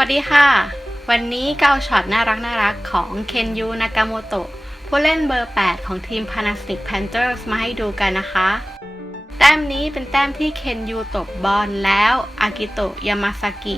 วัสดีค่ะ วันนี้ก็เอาช็อตน่ารักน่ารักของเคนยูนากาโมโตะผู้เล่นเบอร์ 8 ของทีม Panasonic Panthers มาให้ดูกันนะคะ แต้มนี้เป็นแต้มที่เคนยูตบบอลแล้วอากิโตะยามาซากิ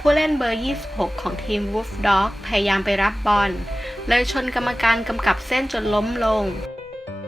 ผู้เล่นเบอร์ 26 ของทีม Wolf Dog พยายามไปรับบอล เลยชนกรรมการกำกับเส้นจนล้มลง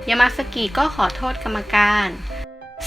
ยามาสกิก็ขอโทษกรรมการ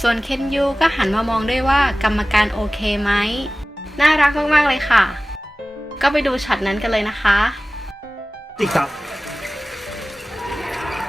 ส่วนเคนยูก็หันมามองด้วยว่ากรรมการโอเคไหม น่ารักมากๆเลยค่ะ ก็ไปดูช็อตนั้นกันเลยนะคะ ってきた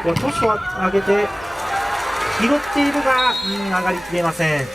これトスを上げて拾っているが、うん、上がりきれません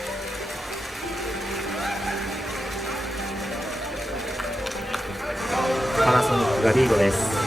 パナソニックがリードです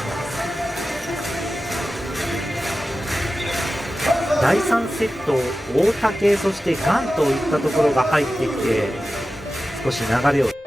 第3セット大竹そしてガンといったところが入ってきて少し流れを